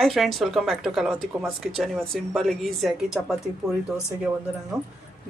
Hi friends welcome back to Kalavathi Kumar's kitchen ಇವತ್ತು ಸಿಂಪಲಾಗಿ ಈಸಿಯಾಗಿ ಚಪಾತಿ, ಪೂರಿ, ದೋಸೆಗೆ ಒಂದು ನಾನು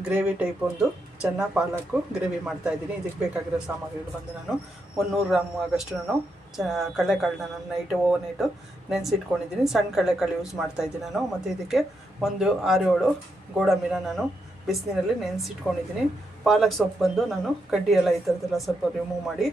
ಗ್ರೇವಿ ಟೈಪ್ ಒಂದು ಚೆನ್ನ ಪಾಲಕ್ಕು ಗ್ರೇವಿ ಮಾಡ್ತಾ ಇದ್ದೀನಿ. ಇದಕ್ಕೆ ಬೇಕಾಗಿರೋ ಸಾಮಗ್ರಿಗಳು ಬಂದು ನಾನು ಒಂದು ನೂರು ಗ್ರಾಮ್ ಆಗಷ್ಟು ನಾನು ಚ ಕಡಲೆಕಾಳನ್ನ ನಾನು ನೈಟ್ ಓವರ್ ನೈಟು ನೆನೆಸಿಟ್ಕೊಂಡಿದ್ದೀನಿ. ಸಣ್ಣ ಕಡಲೆಕಾಳು ಯೂಸ್ ಮಾಡ್ತಾ ಇದ್ದೀನಿ ನಾನು. ಮತ್ತು ಇದಕ್ಕೆ ಒಂದು ಆರು, ಏಳು ಗೋಡಂಬಿನ ನಾನು ಬಿಸಿನೀರಲ್ಲಿ ನೆನೆಸಿಟ್ಕೊಂಡಿದ್ದೀನಿ. ಪಾಲಕ್ ಸೊಪ್ಪು ಬಂದು ನಾನು ಕಡ್ಡಿ ಎಲ್ಲ ಈ ಥರದ್ದೆಲ್ಲ ಸ್ವಲ್ಪ ರಿಮೂವ್ ಮಾಡಿ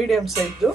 ಮೀಡಿಯಮ್ ಸೈಜು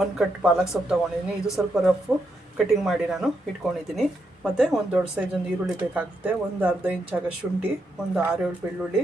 ಒಂದು ಕಟ್ ಪಾಲಕ್ ಸೊಪ್ಪು ತೊಗೊಂಡಿದ್ದೀನಿ. ಇದು ಸ್ವಲ್ಪ ರಫು ಕಟಿಂಗ್ ಮಾಡಿ ನಾನು ಇಟ್ಕೊಂಡಿದ್ದೀನಿ. ಮತ್ತು ಒಂದು ದೊಡ್ಡ ಸೈಜ್ ಈರುಳ್ಳಿ ಬೇಕಾಗುತ್ತೆ. ಒಂದು ಅರ್ಧ ಇಂಚಾಗ ಶುಂಠಿ, ಒಂದು ಆರೇಳು ಬೆಳ್ಳುಳ್ಳಿ,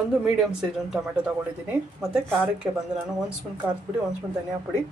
ಒಂದು ಮೀಡಿಯಮ್ ಸೈಜ್ ಟೊಮೆಟೊ ತೊಗೊಂಡಿದ್ದೀನಿ. ಮತ್ತು ಖಾರಕ್ಕೆ ಬಂದು ನಾನು ಒಂದು ಸ್ಪೂನ್ ಖಾರದ ಪುಡಿ, ಒಂದು ಸ್ಪೂನ್ ಧನಿಯಾ ಪುಡಿ,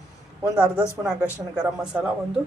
ಒಂದು ಅರ್ಧ ಸ್ಪೂನ್ ಆಗಷ್ಟು ನಾನು ಗರಂ ಮಸಾಲ, ಒಂದು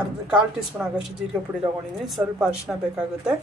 ಅರ್ಧ, ಕಾಲು ಟೀ ಸ್ಪೂನ್ ಆಗಷ್ಟು ಜೀರಿಗೆ ಪುಡಿ ತೊಗೊಂಡಿದ್ದೀನಿ. ಸ್ವಲ್ಪ ಅರಿಶಿನ ಬೇಕಾಗುತ್ತೆ.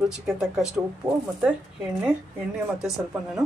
ರುಚಿಗೆ ತಕ್ಕಷ್ಟು ಉಪ್ಪು ಮತ್ತು ಎಣ್ಣೆ ಎಣ್ಣೆ ಮತ್ತು ಸ್ವಲ್ಪ ನಾನು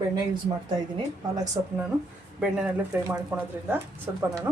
ಬೆಣ್ಣೆ ಯೂಸ್ ಮಾಡ್ತಾಯಿದ್ದೀನಿ ಪಾಲಕ್ ಸೊಪ್ಪು ನಾನು ಬೆಣ್ಣೆನಲ್ಲೇ ಫ್ರೈ ಮಾಡ್ಕೊಳೋದ್ರಿಂದ ಸ್ವಲ್ಪ ನಾನು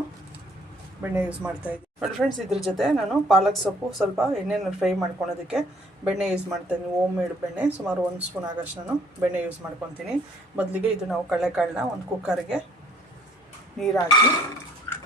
ಬೆಣ್ಣೆ ಯೂಸ್ ಮಾಡ್ತಾ ಇದ್ದೀನಿ. ನೋಡಿ ಫ್ರೆಂಡ್ಸ್ ಇದ್ರ ಜೊತೆ ನಾನು ಪಾಲಕ್ ಸೊಪ್ಪು ಸ್ವಲ್ಪ ಎಣ್ಣೆನ ಫ್ರೈ ಮಾಡ್ಕೊಳೋದಕ್ಕೆ ಬೆಣ್ಣೆ ಯೂಸ್ ಮಾಡ್ತೀನಿ ಓಮ್ ಮೇಡ್ ಬೆಣ್ಣೆ, ಸುಮಾರು ಒಂದು ಸ್ಪೂನ್ ಆಗೋಷ್ಟು ನಾನು ಬೆಣ್ಣೆ ಯೂಸ್ ಮಾಡ್ಕೊತೀನಿ. ಮೊದಲಿಗೆ ಇದು ನಾವು ಕಡಲೆಕಾಳನ್ನ ಒಂದು ಕುಕ್ಕರ್ಗೆ ನೀರು ಹಾಕಿ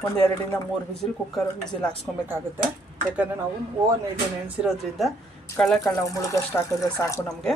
ಒಂದು ಎರಡರಿಂದ ಮೂರು ವಿಸಿಲ್ ಕುಕ್ಕರ್ ವಿಸಿಲ್ ಹಾಕ್ಸ್ಕೊಬೇಕಾಗುತ್ತೆ. ಯಾಕಂದರೆ ನಾವು ಓವರ್ ಇದು ನೆನೆಸಿರೋದ್ರಿಂದ ಕಡಲೆಕಾಳು ನಾವು ಮುಳುಗಷ್ಟು ಹಾಕಿದ್ರೆ ಸಾಕು ನಮಗೆ.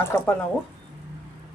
ಆ ಕಪ್ಪ ನಾವು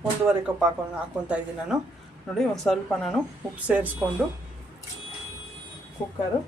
ಒಂದೂವರೆ ಕಪ್ ಹಾಕೊಂಡು ಹಾಕ್ಕೊತಾ ಇದ್ದೀನಿ ನಾನು. ನೋಡಿ, ಒಂದು ಸ್ವಲ್ಪ ನಾನು ಉಪ್ಪು ಸೇರಿಸ್ಕೊಂಡು ಕುಕ್ಕರು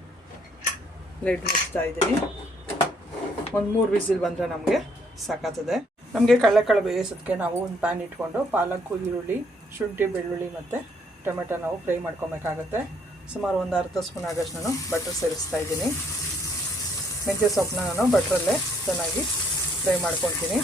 ಲೆಡ್ ಮುಚ್ತಾ ಇದ್ದೀನಿ. ಒಂದು ಮೂರು ವಿಸಿಲ್ ಬಂದರೆ ನಮಗೆ ಸಾಕಾಗ್ತದೆ. ನಮಗೆ ಕಡಲೆಕಾಳು ಬೇಯಿಸೋದಕ್ಕೆ ನಾವು ಒಂದು ಪ್ಯಾನ್ ಇಟ್ಕೊಂಡು ಪಾಲಕ್ಕು ಈರುಳ್ಳಿ, ಶುಂಠಿ, ಬೆಳ್ಳುಳ್ಳಿ ಮತ್ತು ಟೊಮೆಟೊ ನಾವು ಫ್ರೈ ಮಾಡ್ಕೊಬೇಕಾಗತ್ತೆ. ಸುಮಾರು ಒಂದು ಅರ್ಧ ಸ್ಪೂನ್ ಆಗಷ್ಟು ನಾನು ಬಟ್ರ್ ಸೇರಿಸ್ತಾ ಇದ್ದೀನಿ. ಮೆಂತ್ಯ ಸೊಪ್ಪನ್ನ ನಾನು ಬಟ್ರಲ್ಲೇ ಚೆನ್ನಾಗಿ ಫ್ರೈ ಮಾಡ್ಕೊತೀನಿ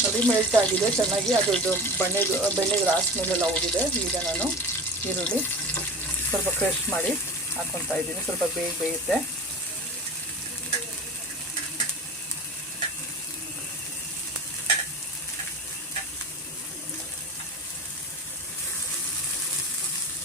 ನೋಡಿ ಮೆಲ್ಟ್ ಆಗಿದೆ. ಚೆನ್ನಾಗಿ ಅದರದ್ದು ಬಣ್ಣೆದು ಬೆಣ್ಣೆಗೆ ರಾಸ್ ಮೇಲೆಲ್ಲ ಹೋಗಿದೆ. ಈಗ ನಾನು ಈರುಳ್ಳಿ ಸ್ವಲ್ಪ ಕ್ರಶ್ ಮಾಡಿ ಹಾಕ್ಕೊತಾ ಇದ್ದೀನಿ. ಸ್ವಲ್ಪ ಬೇಗ ಬೇಯುತ್ತೆ.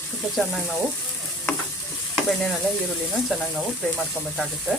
ಸ್ವಲ್ಪ ಚೆನ್ನಾಗಿ ನಾವು ಬೆಣ್ಣೆನಲ್ಲೇ ಈರುಳ್ಳಿನ ಚೆನ್ನಾಗಿ ನಾವು ಫ್ರೈ ಮಾಡ್ಕೊಬೇಕಾಗುತ್ತೆ.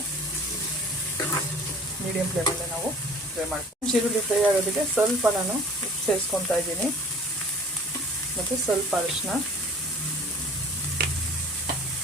ಮೀಡಿಯಮ್ ಫ್ಲೇಮಲ್ಲೇ ನಾವು ಫ್ರೈ ಮಾಡ್ತೀವಿ ಈರುಳ್ಳಿ ಫ್ರೈ ಆಗೋದಕ್ಕೆ ಸ್ವಲ್ಪ ನಾನು ಉಪ್ಪು ಸೇರಿಸ್ಕೊತಾ ಇದ್ದೀನಿ. ಮತ್ತು ಸ್ವಲ್ಪ ಅರಿಶಿನ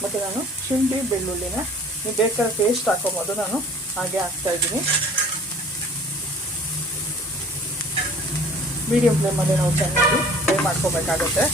ಮತ್ತು ನಾನು ಶುಂಠಿ, ಬೆಳ್ಳುಳ್ಳಿನ ನೀವು ಬೇಕಾದ್ರೆ ಪೇಸ್ಟ್ ಹಾಕೋಬೋದು ನಾನು ಹಾಗೆ ಹಾಕ್ತಾ ಇದ್ದೀನಿ. ಮೀಡಿಯಂ ಫ್ಲೇಮಲ್ಲಿ ನಾವು ಚೆನ್ನಾಗಿ ಫ್ರೈ ಮಾಡ್ಕೋಬೇಕಾಗುತ್ತೆ.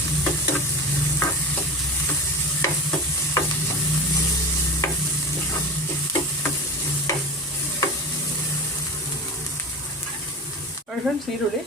ಫ್ರೆಂಡ್ಸ್ ಈರುಳ್ಳಿ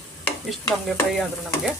ಇಷ್ಟು ನಮಗೆ ಫ್ರೈ ಆದರೂ ನಮಗೆ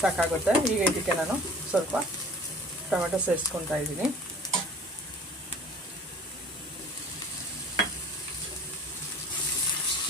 ಸಾಕಾಗುತ್ತೆ. ಈಗ ಇದಕ್ಕೆ ನಾನು ಸ್ವಲ್ಪ ಟೊಮೆಟೊ ಸೇರಿಸ್ಕೊತಾ ಇದ್ದೀನಿ.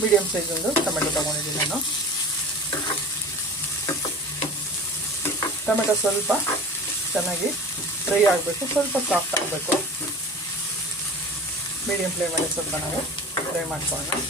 ಮೀಡಿಯಮ್ ಸೈಜ್ ಒಂದು ಟೊಮೆಟೊ ತೊಗೊಂಡಿದ್ದೀನಿ ನಾನು. ಟೊಮೆಟೊ ಸ್ವಲ್ಪ ಚೆನ್ನಾಗಿ ಫ್ರೈ ಆಗಬೇಕು, ಸ್ವಲ್ಪ ಸಾಫ್ಟ್ ಆಗಬೇಕು. ಮೀಡಿಯಮ್ ಫ್ಲೇಮಲ್ಲಿ ಸ್ವಲ್ಪ ನಾವು ಫ್ರೈ ಮಾಡ್ಕೊಳ್ಳೋಣ.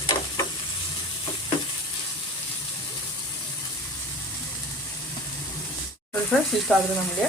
ಫ್ರೆಂಡ್ಸ್ ಇಷ್ಟಾದರೆ ನಮಗೆ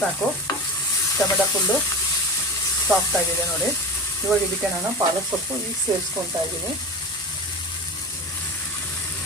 ಸಾಕು. ಟೊಮೆಟೊ ಫುಲ್ಲು ಸಾಫ್ಟ್ ಆಗಿದೆ ನೋಡಿ. ಇವಾಗ ಇದಕ್ಕೆ ನಾನು ಪಾಲಕ್ ಸೊಪ್ಪು ಈಗ ಸೇರಿಸ್ಕೊತಾ ಇದ್ದೀನಿ.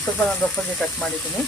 ಸ್ವಲ್ಪ ನಾನು ರಫಾಗಿ ಕಟ್ ಮಾಡಿದ್ದೀನಿ.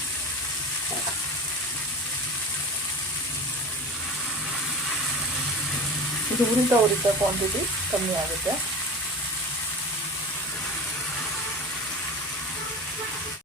ಇದು ಉರಿತಾ ಉರಿತಾ ಕ್ವಾಂಟಿಟಿ ಕಮ್ಮಿ ಆಗುತ್ತೆ.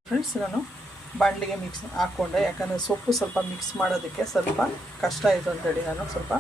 ಫ್ರೆಂಡ್ಸ್ ನಾನು ಬಾಣಲಿಗೆ ಮಿಕ್ಸ್ ಹಾಕ್ಕೊಂಡೆ. ಯಾಕಂದರೆ ಸೊಪ್ಪು ಸ್ವಲ್ಪ ಮಿಕ್ಸ್ ಮಾಡೋದಕ್ಕೆ ಸ್ವಲ್ಪ ಕಷ್ಟ ಆಯಿತು ಅಂತೇಳಿ ನಾನು ಸ್ವಲ್ಪ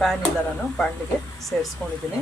ಪ್ಯಾನಿಂದ ನಾನು ಬಾಣಲಿಗೆ ಸೇರಿಸ್ಕೊಂಡಿದ್ದೀನಿ.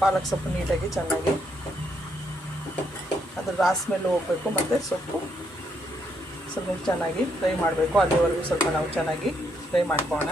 ಪಾಲಕ್ ಸೊಪ್ಪು ನೀಟಾಗಿ ಚೆನ್ನಾಗಿ ಅದ್ರ ರಾಸ್ ಮೇಲೆ ಹೋಗಬೇಕು ಮತ್ತು ಸೊಪ್ಪು. ಸ್ವಲ್ಪ ಚೆನ್ನಾಗಿ ಫ್ರೈ ಮಾಡಬೇಕು. ಅಲ್ಲಿವರೆಗೂ ಸ್ವಲ್ಪ ನಾವು ಚೆನ್ನಾಗಿ ಫ್ರೈ ಮಾಡ್ಕೋಣ.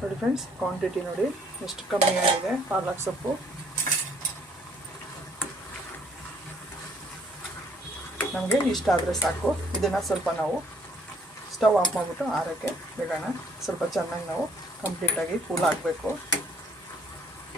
ನೋಡಿ ಫ್ರೆಂಡ್ಸ್ ಕ್ವಾಂಟಿಟಿ ನೋಡಿ ಎಷ್ಟು ಕಮ್ಮಿ ಆಗಿದೆ. ಪಾಲಕ್ ಸೊಪ್ಪು. ನಮಗೆ ಇಷ್ಟ ಆದರೆ ಸಾಕು. ಇದನ್ನು ಸ್ವಲ್ಪ ನಾವು ಸ್ಟವ್ ಆಫ್ ಮಾಡಿಬಿಟ್ಟು ಆರೋಕ್ಕೆ ಬಿಡೋಣ ಸ್ವಲ್ಪ ಚೆನ್ನಾಗಿ ನಾವು ಕಂಪ್ಲೀಟಾಗಿ ಕೂಲ್ ಆಗಬೇಕು.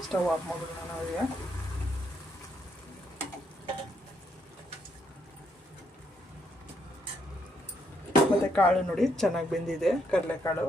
ಸ್ಟವ್ ಆಫ್ ಮಾಡಿಬಿಡೋಣ ನಾವೀಗ. ಮತ್ತು ಕಾಳು ನೋಡಿ ಚೆನ್ನಾಗಿ ಬೆಂದಿದೆ. ಕಡಲೆಕಾಳು.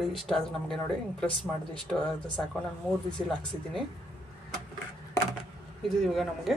ನೋಡಿ, ಇಷ್ಟ ಆದರೆ ನಮಗೆ ನೋಡಿ ಪ್ರೆಸ್ ಮಾಡಿದ್ರೆ ಇಷ್ಟು ಅದು ಸಾಕು. ನಾನು ಮೂರು ಬಿಸಿಲು ಹಾಕ್ಸಿದ್ದೀನಿ. ಇದು ಇವಾಗ ನಮಗೆ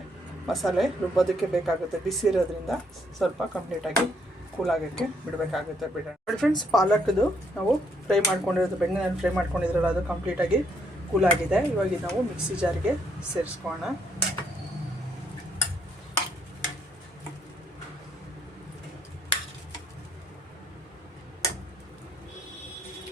ಮಸಾಲೆ ರುಬ್ಬೋದಕ್ಕೆ ಬೇಕಾಗುತ್ತೆ. ಬಿಸಿ ಇರೋದ್ರಿಂದ ಸ್ವಲ್ಪ ಕಂಪ್ಲೀಟಾಗಿ ಕೂಲ್ ಆಗೋಕ್ಕೆ ಬಿಡಬೇಕಾಗುತ್ತೆ. ಬಿಡೋಣ ನೋಡಿ ಫ್ರೆಂಡ್ಸ್ ಪಾಲಕ್ದು ನಾವು ಫ್ರೈ ಮಾಡ್ಕೊಂಡಿರೋದು, ಬೆಣ್ಣೆನಲ್ಲಿ ಫ್ರೈ ಮಾಡ್ಕೊಂಡಿದ್ರಲ್ಲ, ಅದು ಕಂಪ್ಲೀಟಾಗಿ ಕೂಲ್ ಆಗಿದೆ. ಇವಾಗ ನಾವು ಮಿಕ್ಸಿ ಜಾರಿಗೆ ಸೇರಿಸ್ಕೋಣ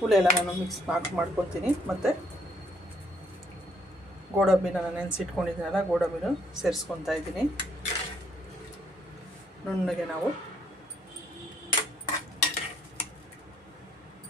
ಹುಳಿ ಎಲ್ಲ ನಾನು ಮಿಕ್ಸ್ ಮಾಡಿ ಮಾಡ್ಕೊತೀನಿ ಮತ್ತು ಗೋಡಂಬಿನ ನಾನು ನೆನೆಸಿಟ್ಕೊಂಡಿದ್ದೀನಲ್ಲ, ಗೋಡಂಬಿನೂ ಸೇರಿಸ್ಕೊತಾ ಇದ್ದೀನಿ. ನುಣ್ಣಗೆ ನಾವು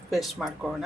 ಪೇಸ್ಟ್ ಮಾಡ್ಕೊಳ್ಳೋಣ.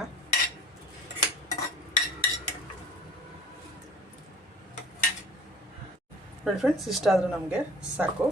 ನೋಡಿ ಫ್ರೆಂಡ್ಸ್ ಇಷ್ಟ ಆದರೂ ನಮಗೆ ಸಾಕು.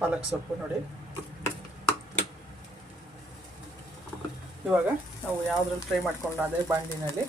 ಪಾಲಕ್ ಸೊಪ್ಪು ನೋಡಿ. ಇವಾಗ ನಾವು ಯಾವುದ್ರಲ್ಲಿ ಫ್ರೈ ಮಾಡ್ಕೊಂಡು ಅದೇ ಬಾಂಡಿನಲ್ಲಿ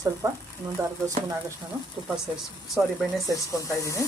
ಸ್ವಲ್ಪ ಇನ್ನೊಂದು ಅರ್ಧ ಸ್ಪೂನ್ ಆಗೋಷ್ಟು ನಾನು ತುಪ್ಪ ಸೇರಿಸು. ಸಾರಿ ಬೆಣ್ಣೆ ಸೇರಿಸ್ಕೊಳ್ತಾ ಇದ್ದೀನಿ.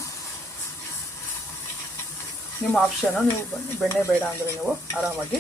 ನಿಮ್ಮ ಆಪ್ಷನು ನೀವು ಬೆಣ್ಣೆ ಬೇಡ ಅಂದರೆ ನೀವು ಆರಾಮಾಗಿ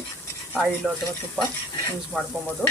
ಆಯಿಲ್ ಅಥವಾ ತುಪ್ಪ ಯೂಸ್ ಮಾಡ್ಕೊಬೋದು.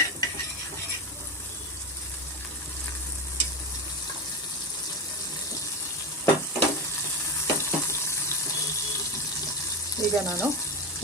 ಈಗ ನಾನು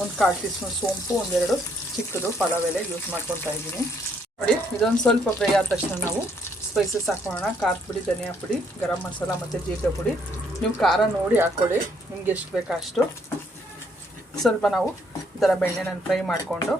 ಒಂದು ಕಾಲು ಟೀ ಸ್ಪೂನ್ ಸೋಂಪು, ಒಂದೆರಡು ಚಿಕ್ಕದು ಪಲಾವ್ ಎಲೆ ಯೂಸ್ ಮಾಡ್ಕೊತಾ ಇದ್ದೀನಿ. ನೋಡಿ, ಇದೊಂದು ಸ್ವಲ್ಪ ಫ್ರೈ ಆದ ತಕ್ಷಣ ನಾವು ಸ್ಪೈಸಸ್ ಹಾಕೋಣ ಖಾರ ಪುಡಿ, ಧನಿಯಾ ಪುಡಿ, ಗರಂ ಮಸಾಲ ಮತ್ತು ಜೀರಿಗೆ ಪುಡಿ. ನೀವು ಖಾರ ನೋಡಿ ಹಾಕ್ಕೊಳ್ಳಿ ನಿಮ್ಗೆ ಎಷ್ಟು ಬೇಕೋ ಅಷ್ಟು. ಸ್ವಲ್ಪ ನಾವು ಈ ಥರ ಬೆಣ್ಣೆನ ಫ್ರೈ ಮಾಡಿಕೊಂಡು.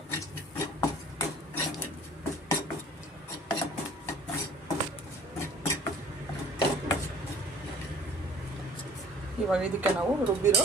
ಇವಾಗ ಇದಕ್ಕೆ ನಾವು ರುಬ್ಬಿರೋ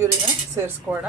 ಯೂರಿನ ಸೇರಿಸ್ಕೊಳ್ಳೋಣ.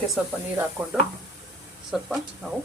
ಇದಕ್ಕೆ ಸ್ವಲ್ಪ ನೀರು ಹಾಕ್ಕೊಂಡು ಸ್ವಲ್ಪ ನಾವು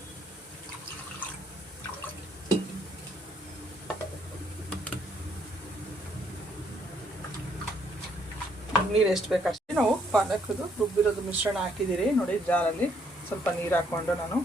ನೀರು ಎಷ್ಟು ಬೇಕಷ್ಟೇ ನಾವು ಪಾಲಕದ್ದು ರುಬ್ಬಿರೋದು ಮಿಶ್ರಣ ಹಾಕಿದ್ದೀರಿ. ನೋಡಿ ಜಾರಲ್ಲಿ ಸ್ವಲ್ಪ ನೀರು ಹಾಕ್ಕೊಂಡು ನಾನು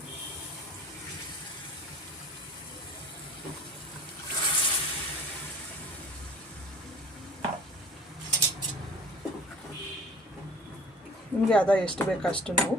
ನಿಮಗೆ ಅದ ಎಷ್ಟು ಬೇಕಷ್ಟು ನೀವು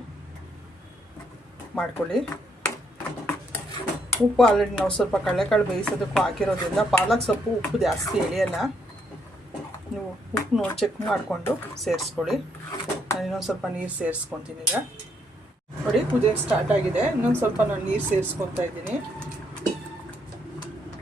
ಮಾಡ್ಕೊಳ್ಳಿ. ಉಪ್ಪು ಆಲ್ರೆಡಿ ನಾವು ಸ್ವಲ್ಪ ಕಡಲೆಕಾಳು ಬೇಯಿಸೋದಕ್ಕೂ ಹಾಕಿರೋದ್ರಿಂದ ಪಾಲಕ್ ಸೊಪ್ಪು ಉಪ್ಪು ಜಾಸ್ತಿ ಎಳೆಯಲ್ಲ. ನೀವು ಉಪ್ಪು ನೋಡಿ ಚೆಕ್ ಮಾಡಿಕೊಂಡು ಸೇರಿಸ್ಕೊಳ್ಳಿ. ನಾನು ಇನ್ನೊಂದು ಸ್ವಲ್ಪ ನೀರು ಸೇರಿಸ್ಕೊತೀನಿ ಈಗ. ನೋಡಿ, ಪೂಜೆ ಸ್ಟಾರ್ಟ್ ಆಗಿದೆ. ಇನ್ನೊಂದು ಸ್ವಲ್ಪ ನಾನು ನೀರು ಸೇರಿಸ್ಕೊತಾ ಇದ್ದೀನಿ.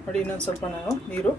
ನೋಡಿ, ಇನ್ನೊಂದು ಸ್ವಲ್ಪ ನಾನು ನೀರು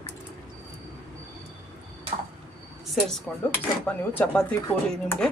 ಸೇರಿಸ್ಕೊಂಡು ಸ್ವಲ್ಪ ನೀವು ಚಪಾತಿ ಪೂರಿ ನಿಮಗೆ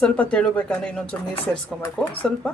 ಸ್ವಲ್ಪ ತೆಳು ಇನ್ನೊಂದು ಸ್ವಲ್ಪ ನೀರು ಸೇರಿಸ್ಕೊಬೇಕು. ಸ್ವಲ್ಪ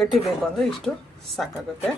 ಗಟ್ಟಿ ಬೇಕು ಅಂದರೆ ಇಷ್ಟು ಸಾಕಾಗುತ್ತೆ.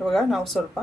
ಇವಾಗ ನಾವು ಸ್ವಲ್ಪ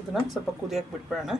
ಇದನ್ನು ಸ್ವಲ್ಪ ಕುದಿಯೋಕ್ಕೆ ಬಿಟ್ಬಿಡೋಣ.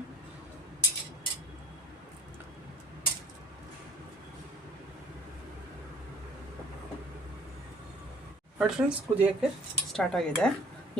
ನೋಡಿ ಫ್ರೆಂಡ್ಸ್ ಕುದಿಯೋಕ್ಕೆ ಸ್ಟಾರ್ಟ್ ಆಗಿದೆ.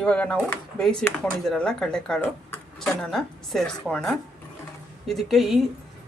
ಇವಾಗ ನಾವು ಬೇಯಿಸಿ ಇಟ್ಕೊಂಡಿದ್ದೀರಲ್ಲ ಕಡಲೆಕಾಳು ಚೆನ್ನಾಗಿ ಸೇರಿಸ್ಕೊಳ್ಳೋಣ. ಇದಕ್ಕೆ ಈ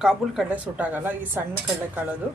ಕಾಬೂಲ್ ಕಡಲೆ ಸುಟ್ಟಾಗಲ್ಲ ಈ ಸಣ್ಣ ಕಡಲೆಕಾಳದು.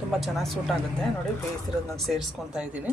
ತುಂಬ ಚೆನ್ನಾಗಿ ಸೂಟ್ ಆಗುತ್ತೆ. ನೋಡಿ, ಬೇಯಿಸಿರೋದು ನಾನು ಸೇರಿಸ್ಕೊತಾ ಇದ್ದೀನಿ.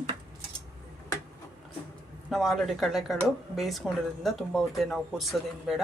ನಾವು ಆಲ್ರೆಡಿ ಕಡಲೆಕಾಳು ಬೇಯಿಸ್ಕೊಂಡಿರೋದ್ರಿಂದ ತುಂಬ ಹೊತ್ತೆ ನಾವು ಕುದಿಸೋದೇನು ಬೇಡ.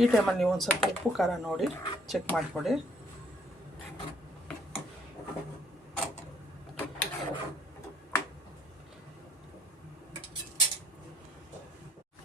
ಈ ಟೈಮಲ್ಲಿ ನೀವು ಒಂದು ಸ್ವಲ್ಪ ಉಪ್ಪು, ಖಾರ ನೋಡಿ ಚೆಕ್ ಮಾಡಿಕೊಡಿ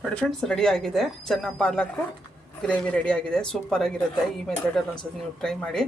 ನೋಡಿ ಫ್ರೆಂಡ್ಸ್ ರೆಡಿ ಆಗಿದೆ. ಚೆನ್ನಾಗಿ ಪಾಲಕ್ಕು. ಗ್ರೇವಿ ರೆಡಿ ಆಗಿದೆ ಸೂಪರಾಗಿರುತ್ತೆ ಈ ಮೆಥಡಲ್ಲಿ ಒಂದ್ಸತಿ ನೀವು ಟ್ರೈ ಮಾಡಿ.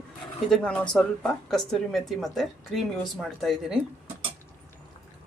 ಇದಕ್ಕೆ ನಾನು ಒಂದು ಸ್ವಲ್ಪ ಕಸ್ತೂರಿ ಮೆಥಿ ಮತ್ತು ಕ್ರೀಮ್ ಯೂಸ್ ಮಾಡ್ತಾ ಇದ್ದೀನಿ.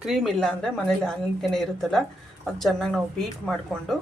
ಕ್ರೀಮ್ ಇಲ್ಲ ಅಂದರೆ ಮನೇಲಿ ಹಾಲಿನ ಇರುತ್ತಲ್ಲ, ಅದು ಚೆನ್ನಾಗಿ ನಾವು ಬೀಟ್ ಮಾಡಿಕೊಂಡು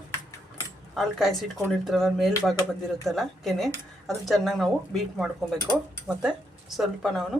ಹಾಲು ಕಾಯಿಸಿಟ್ಕೊಂಡಿರ್ತಾರಲ್ಲ ಮೇಲ್ಭಾಗ ಬಂದಿರುತ್ತಲ್ಲ ಕೆನೆ, ಅದು ಚೆನ್ನಾಗಿ ನಾವು ಬೀಟ್ ಮಾಡ್ಕೊಬೇಕು. ಮತ್ತು ಸ್ವಲ್ಪ ನಾನು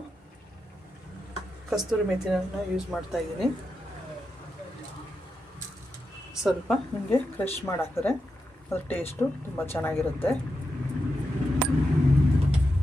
ಕಸ್ತೂರಿ ಮೆಥಿನ ಯೂಸ್ ಮಾಡ್ತಾ ಇದ್ದೀನಿ. ಸ್ವಲ್ಪ ನಿಮಗೆ ಕ್ರಷ್ ಮಾಡಿ ಹಾಕಿದ್ರೆ ಅದ್ರ ಟೇಸ್ಟು ತುಂಬ ಚೆನ್ನಾಗಿರುತ್ತೆ.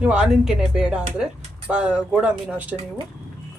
ನೀವು ಹಾಲಿನ ಕೆನೆ ಬೇಡ ಅಂದರೆ ಬಾ, ಗೋಡಂಬಿನೂ ಅಷ್ಟೇ ನೀವು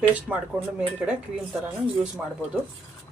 ಪೇಸ್ಟ್ ಮಾಡಿಕೊಂಡು ಮೇಲ್ಗಡೆ ಕ್ರೀಮ್ ಥರನೂ ಯೂಸ್ ಮಾಡ್ಬೋದು.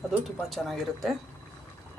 ಅದು ತುಂಬ ಚೆನ್ನಾಗಿರುತ್ತೆ.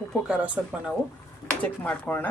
ಉಪ್ಪು, ಖಾರ ಸ್ವಲ್ಪ ನಾವು ಚೆಕ್ ಮಾಡ್ಕೊಳ್ಳೋಣ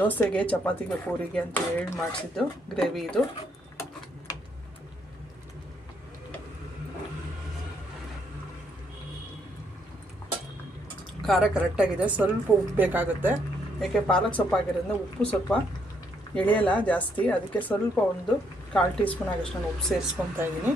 ದೋಸೆಗೆ, ಚಪಾತಿಗೆ, ಪೂರಿಗೆ ಅಂತ ಹೇಳಿ ಮಾಡಿಸಿದ್ದು ಗ್ರೇವಿ ಇದು. ಖಾರ ಕರೆಕ್ಟಾಗಿದೆ ಸ್ವಲ್ಪ ಉಪ್ಪು ಬೇಕಾಗುತ್ತೆ. ಯಾಕೆ ಪಾಲಕ್ ಸೊಪ್ಪು ಆಗಿರೋದ್ರಿಂದ ಉಪ್ಪು ಸ್ವಲ್ಪ ಇಳಿಯಲ್ಲ ಜಾಸ್ತಿ. ಅದಕ್ಕೆ ಸ್ವಲ್ಪ ಒಂದು ಕಾಲು ಟೀ ಸ್ಪೂನ್ ಆಗಷ್ಟು ನಾನು ಉಪ್ಪು ಸೇರಿಸ್ಕೊತಾ ಇದ್ದೀನಿ.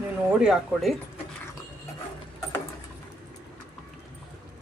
ನೀವು ನೋಡಿ ಹಾಕ್ಕೊಳ್ಳಿ.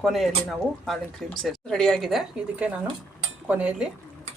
ಕೊನೆಯಲ್ಲಿ ನಾವು ಹಾಲಿನ ಕ್ರೀಮ್ ಸೇರಿಸಿ ರೆಡಿಯಾಗಿದೆ ಇದಕ್ಕೆ ನಾನು ಕೊನೆಯಲ್ಲಿ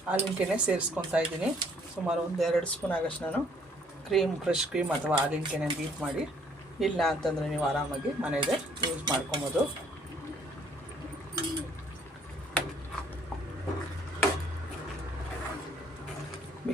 ಹಾಲಿನ ಕೆನೆ ಸೇರಿಸ್ಕೊತಾ ಇದ್ದೀನಿ. ಸುಮಾರು ಒಂದು ಎರಡು ಸ್ಪೂನ್ ಆಗಷ್ಟು ನಾನು ಕ್ರೀಮ್, ಫ್ರೆಶ್ ಕ್ರೀಮ್ ಅಥವಾ ಹಾಲಿನ ಕೆನೆ ಬೀಟ್ ಮಾಡಿ, ಇಲ್ಲ ಅಂತಂದರೆ ನೀವು ಆರಾಮಾಗಿ ಮನೆಯದೇ ಯೂಸ್ ಮಾಡ್ಕೊಬೋದು.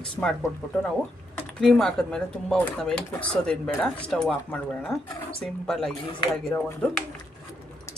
ಮಿಕ್ಸ್ ಮಾಡಿಕೊಟ್ಬಿಟ್ಟು ನಾವು ಕ್ರೀಮ್ ಹಾಕಿದ್ಮೇಲೆ ತುಂಬ ಹೊತ್ತು ನಾವೇನು ಕುದಿಸೋದೇನು ಬೇಡ, ಸ್ಟವ್ ಆಫ್ ಮಾಡಿಬಿಡೋಣ. ಸಿಂಪಲಾಗಿ ಈಸಿಯಾಗಿರೋ ಒಂದು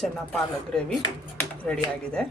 ಚೆನ್ನ ಪಾಲಕ್ ಗ್ರೇವಿ ರೆಡಿಯಾಗಿದೆ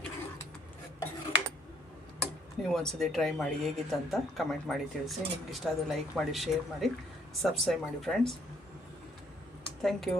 ನೀವು ಒಂದ್ಸತಿ ಟ್ರೈ ಮಾಡಿ ಹೇಗಿತ್ತಂತ ಕಮೆಂಟ್ ಮಾಡಿ ತಿಳಿಸಿ. ನಿಮ್ಗೆ ಇಷ್ಟ ಆದರೆ ಲೈಕ್ ಮಾಡಿ, ಶೇರ್ ಮಾಡಿ, ಸಬ್ಸ್ಕ್ರೈಬ್ ಮಾಡಿ ಫ್ರೆಂಡ್ಸ್ ಥ್ಯಾಂಕ್ ಯು